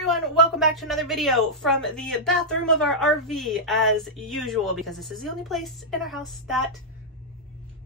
everyone, welcome back to another video from the bathroom of our RV as usual because this is the only place in our house that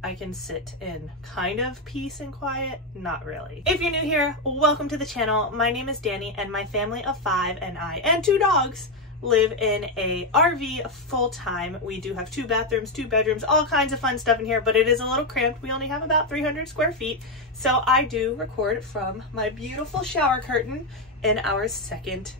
I can sit in kind of peace and quiet, not really. If you're new here, welcome to the channel. My name is Danie and my family of five and I and two dogs live in a RV full-time. We do have two bathrooms, two bedrooms, all kinds of fun stuff in here, but it is a little cramped. We only have about 300 square feet. So I do record from my beautiful shower curtain in our second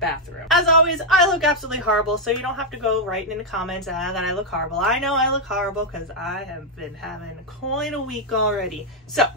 bathroom. As always, I look absolutely horrible, so you don't have to go writing in the comments ah, that I look horrible. I know I look horrible because I have been having quite a week already. So,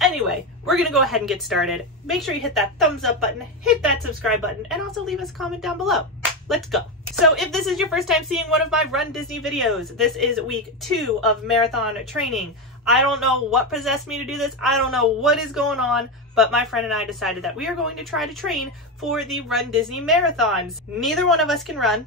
anyway, we're gonna go ahead and get started. Make sure you hit that thumbs up button, hit that subscribe button, and also leave us a comment down below. Let's go. So if this is your first time seeing one of my runDisney videos, this is week two of marathon training. I don't know what possessed me to do this. I don't know what is going on, but my friend and I decided that we are going to try to train for the runDisney marathons. Neither one of us can run.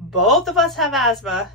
Both of us have asthma,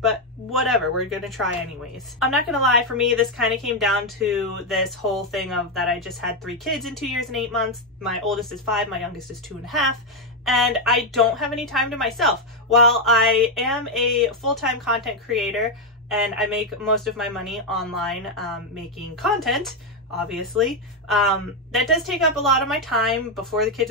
but whatever, we're gonna try anyways. I'm not gonna lie, for me, this kind of came down to this whole thing of that I just had three kids in two years and eight months. My oldest is five, my youngest is two and a half, and I don't have any time to myself. While I am a full-time content creator and I make most of my money online um, making content, obviously. Um, that does take up a lot of my time before the kids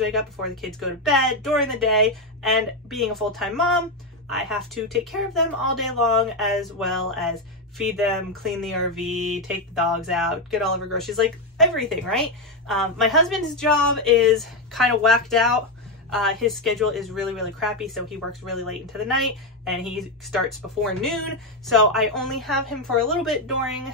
wake up, before the kids go to bed, during the day, and being a full-time mom, I have to take care of them all day long as well as feed them, clean the RV, take the dogs out, get all of her groceries, like everything, right? Um, my husband's job is kind of whacked out. Uh, his schedule is really, really crappy, so he works really late into the night and he starts before noon. So I only have him for a little bit during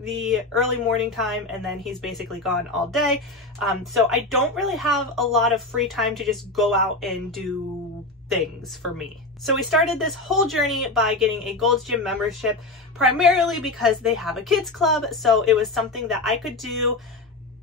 the early morning time and then he's basically gone all day. Um, so I don't really have a lot of free time to just go out and do things for me. So we started this whole journey by getting a Gold's Gym membership primarily because they have a kids club. So it was something that I could do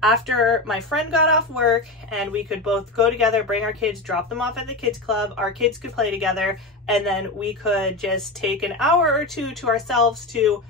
after my friend got off work and we could both go together, bring our kids, drop them off at the kids club, our kids could play together, and then we could just take an hour or two to ourselves to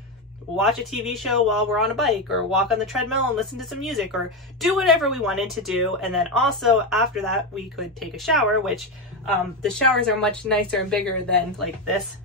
watch a TV show while we're on a bike or walk on the treadmill and listen to some music or do whatever we wanted to do. And then also after that, we could take a shower, which um, the showers are much nicer and bigger than like this.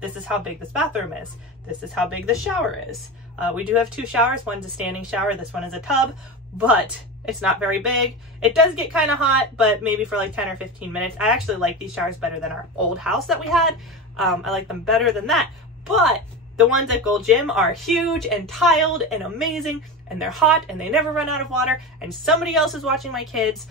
This is how big this bathroom is. This is how big the shower is. Uh, we do have two showers. One's a standing shower. This one is a tub, but it's not very big. It does get kind of hot, but maybe for like 10 or 15 minutes. I actually like these showers better than our old house that we had. Um, I like them better than that. But the ones at Gold Gym are huge and tiled and amazing and they're hot and they never run out of water and somebody else is watching my kids.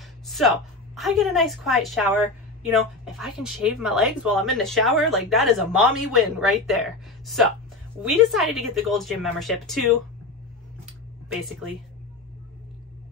So I get a nice quiet shower. You know, if I can shave my legs while I'm in the shower, like that is a mommy win right there. So we decided to get the Gold's Gym membership to basically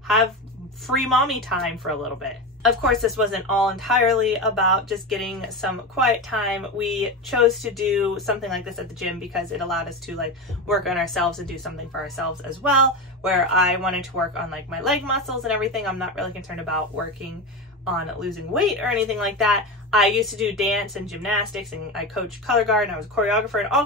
have free mommy time for a little bit. Of course, this wasn't all entirely about just getting some quiet time. We chose to do something like this at the gym because it allowed us to like work on ourselves and do something for ourselves as well, where I wanted to work on like my leg muscles and everything. I'm not really concerned about working on losing weight or anything like that. I used to do dance and gymnastics and I coached color guard and I was a choreographer and all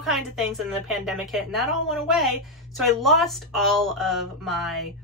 kinds of things and the pandemic hit and that all went away. So I lost all of my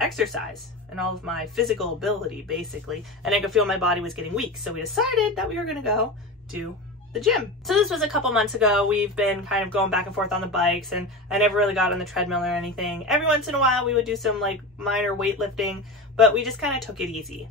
exercise and all of my physical ability basically. And I could feel my body was getting weak. So we decided that we were gonna go do the gym. So this was a couple months ago. We've been kind of going back and forth on the bikes and I never really got on the treadmill or anything. Every once in a while we would do some like minor weightlifting, but we just kind of took it easy.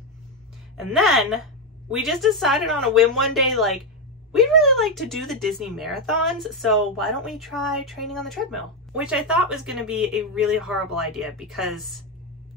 And then we just decided on a whim one day, like, we'd really like to do the Disney marathons, so why don't we try training on the treadmill? Which I thought was gonna be a really horrible idea because,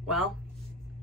well,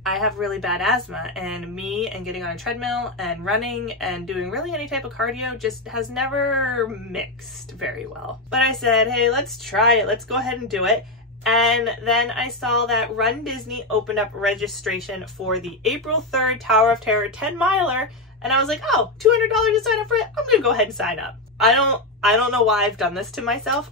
I have really bad asthma and me and getting on a treadmill and running and doing really any type of cardio just has never mixed very well. But I said, hey, let's try it. Let's go ahead and do it. And then I saw that runDisney opened up registration for the April 3rd Tower of Terror 10 miler. And I was like, oh, $200 to sign up for it. I'm going to go ahead and sign up. I don't, I don't know why I've done this to myself.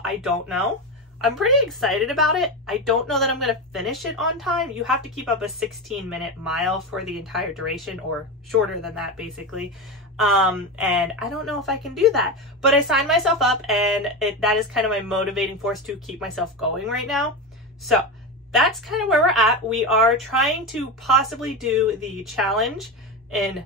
I don't know. I'm pretty excited about it. I don't know that I'm going to finish it on time. You have to keep up a 16 minute mile for the entire duration or shorter than that basically. Um, and I don't know if I can do that, but I signed myself up and it, that is kind of my motivating force to keep myself going right now. So that's kind of where we're at. We are trying to possibly do the challenge in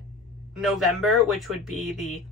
November, which would be the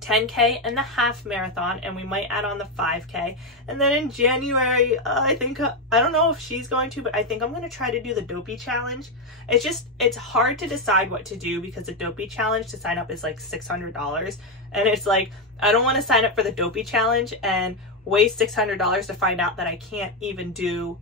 10K and the half marathon, and we might add on the 5K. And then in January, uh, I think, uh, I don't know if she's going to, but I think I'm going to try to do the Dopey Challenge. It's just, it's hard to decide what to do because the Dopey Challenge to sign up is like $600. And it's like, I don't want to sign up for the Dopey Challenge and waste $600 to find out that I can't even do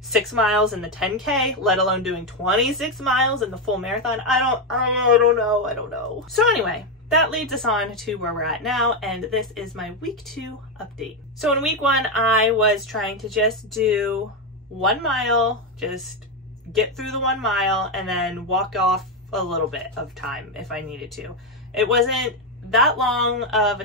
six miles in the 10K, let alone doing 26 miles in the full marathon. I don't, I don't know, I don't know. So anyway, that leads us on to where we're at now, and this is my week two update. So in week one, I was trying to just do one mile, just get through the one mile, and then walk off a little bit of time if I needed to. It wasn't that long of a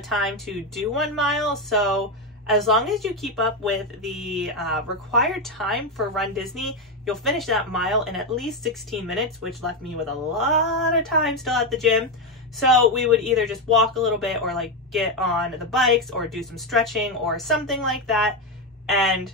time to do one mile, so as long as you keep up with the uh, required time for runDisney, you'll finish that mile in at least 16 minutes, which left me with a lot of time still at the gym. So we would either just walk a little bit or like get on the bikes or do some stretching or something like that and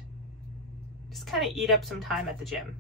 just kind of eat up some time at the gym.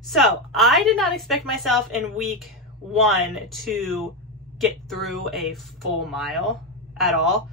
So I did not expect myself in week one to get through a full mile at all.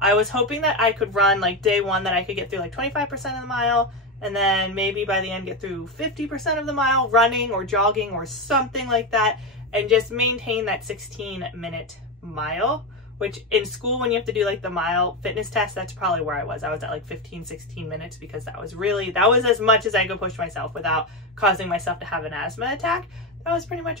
I was hoping that I could run like day one that I could get through like 25% of the mile and then maybe by the end get through 50% of the mile running or jogging or something like that and just maintain that 16 minute mile which in school when you have to do like the mile fitness test that's probably where i was. I was at like 15 16 minutes because that was really that was as much as i could push myself without causing myself to have an asthma attack. That was pretty much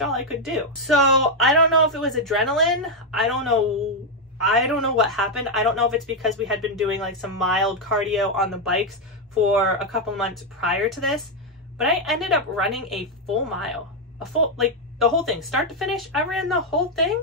all i could do. So i don't know if it was adrenaline. I don't know i don't know what happened i don't know if it's because we had been doing like some mild cardio on the bikes for a couple months prior to this but i ended up running a full mile a full like the whole thing, start to finish. I ran the whole thing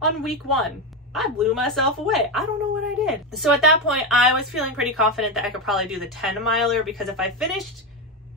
on week one. I blew myself away. I don't know what I did. So at that point, I was feeling pretty confident that I could probably do the 10 miler because if I finished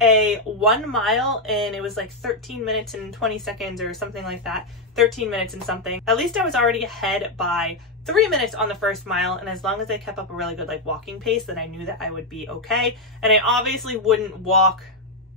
a one mile and it was like 13 minutes and 20 seconds or something like that, 13 minutes and something, at least I was already ahead by three minutes on the first mile. And as long as I kept up a really good like walking pace, then I knew that I would be okay. And I obviously wouldn't walk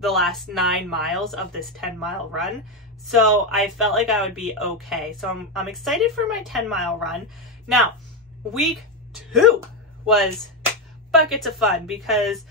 the last nine miles of this 10 mile run so I felt like I would be okay. So I'm, I'm excited for my 10 mile run. Now, week two was buckets of fun because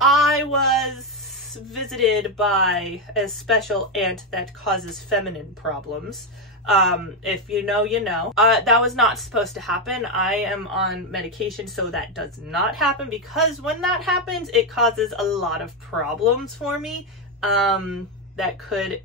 I was visited by a special aunt that causes feminine problems. Um, if you know, you know. Uh, that was not supposed to happen. I am on medication, so that does not happen because when that happens, it causes a lot of problems for me um, that could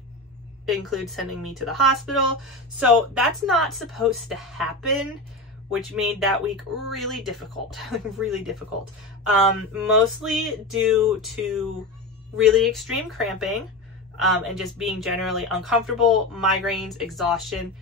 include sending me to the hospital. So that's not supposed to happen, which made that week really difficult, really difficult. Um, mostly due to really extreme cramping um, and just being generally uncomfortable, migraines, exhaustion.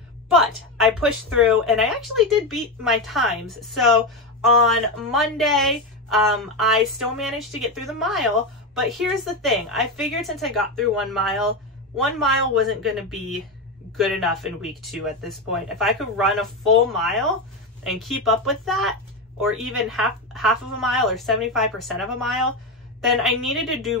But I pushed through and I actually did beat my times. So on Monday, um, I still managed to get through the mile. But here's the thing I figured since I got through one mile, one mile wasn't going to be good enough in week two at this point. If I could run a full mile and keep up with that, or even half half of a mile or 75% of a mile, then I needed to do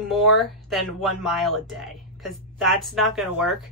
more than one mile a day because that's not going to work.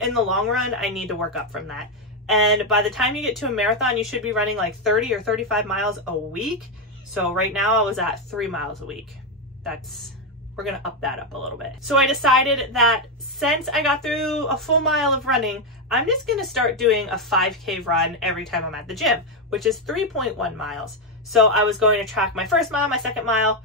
In the long run, I need to work up from that. And by the time you get to a marathon, you should be running like 30 or 35 miles a week. So right now I was at three miles a week. That's we're gonna up that up a little bit. So I decided that since I got through a full mile of running, I'm just gonna start doing a 5K run every time I'm at the gym, which is 3.1 miles. So I was going to track my first mile, my second mile,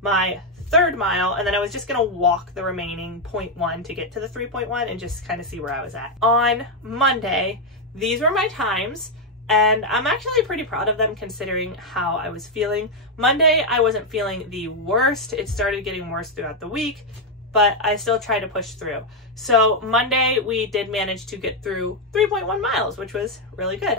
my third mile, and then I was just gonna walk the remaining 0.1 to get to the 3.1 and just kind of see where I was at. On Monday, these were my times and I'm actually pretty proud of them considering how I was feeling. Monday, I wasn't feeling the worst. It started getting worse throughout the week, but I still tried to push through. So Monday, we did manage to get through 3.1 miles, which was really good.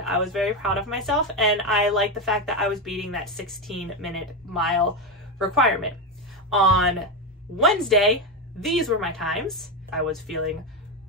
I was very proud of myself, and I like the fact that I was beating that 16 minute mile requirement. On Wednesday, these were my times. I was feeling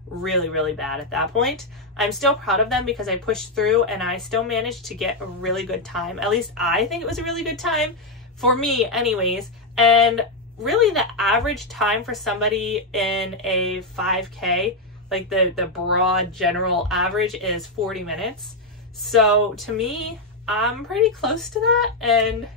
really, really bad at that point. I'm still proud of them because I pushed through and I still managed to get a really good time. At least I think it was a really good time for me anyways. And really the average time for somebody in a 5K, like the, the broad general average is 40 minutes. So to me, I'm pretty close to that and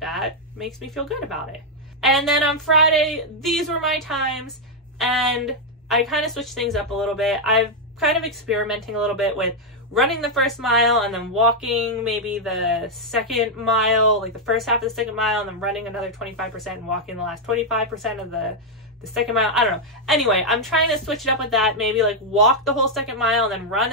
that makes me feel good about it. And then on Friday, these were my times and I kind of switched things up a little bit. I've kind of experimenting a little bit with running the first mile and then walking maybe the second mile, like the first half of the second mile, and then running another 25% and walking the last 25% of the the second mile. I don't know. Anyway, I'm trying to switch it up with that. Maybe like walk the whole second mile and then run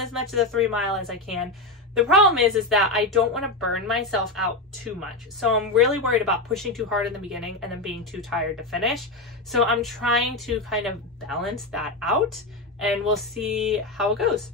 as much of the three mile as I can. The problem is, is that I don't want to burn myself out too much. So I'm really worried about pushing too hard in the beginning and then being too tired to finish. So I'm trying to kind of balance that out and we'll see how it goes.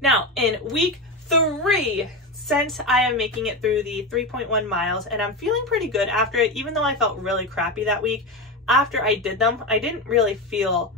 Now, in week three, since I am making it through the 3.1 miles and I'm feeling pretty good after it, even though I felt really crappy that week, after I did them, I didn't really feel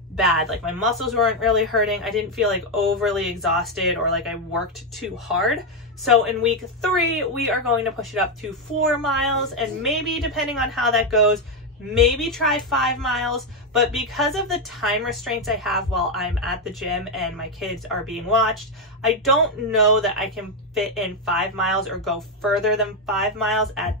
bad. Like my muscles weren't really hurting. I didn't feel like overly exhausted or like I worked too hard. So in week three, we are going to push it up to four miles and maybe depending on how that goes, maybe try five miles, but because of the time restraints I have while I'm at the gym and my kids are being watched, I don't know that I can fit in five miles or go further than five miles at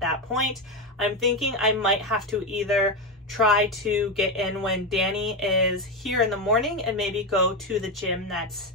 that point. I'm thinking I might have to either try to get in when Danny is here in the morning and maybe go to the gym that's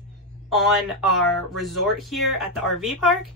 on our resort here at the RV park.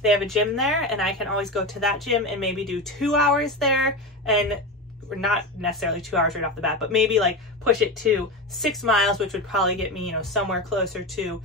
They have a gym there and I can always go to that gym and maybe do two hours there and not necessarily two hours right off the bat, but maybe like push it to six miles, which would probably get me, you know, somewhere closer to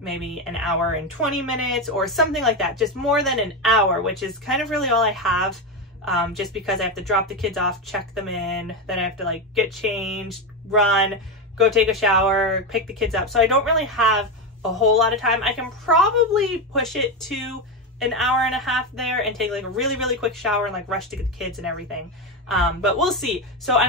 maybe an hour and 20 minutes or something like that. Just more than an hour, which is kind of really all I have um, just because I have to drop the kids off, check them in, then I have to like get changed, run, go take a shower, pick the kids up. So I don't really have a whole lot of time. I can probably push it to an hour and a half there and take like a really, really quick shower and like rush to get the kids and everything. Um, but we'll see. So I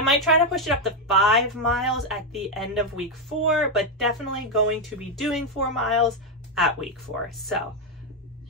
might try to push it up to five miles at the end of week four, but definitely going to be doing four miles at week four. So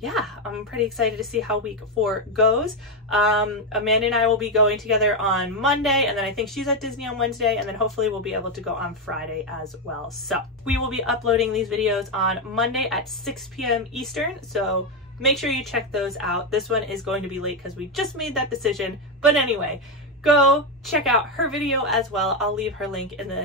yeah, I'm pretty excited to see how week four goes. Um, Amanda and I will be going together on Monday, and then I think she's at Disney on Wednesday, and then hopefully we'll be able to go on Friday as well. So we will be uploading these videos on Monday at 6 p.m. Eastern, so make sure you check those out. This one is going to be late because we just made that decision, but anyway, go check out her video as well. I'll leave her link in the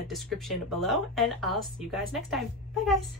description below, and I'll see you guys next time. Bye, guys.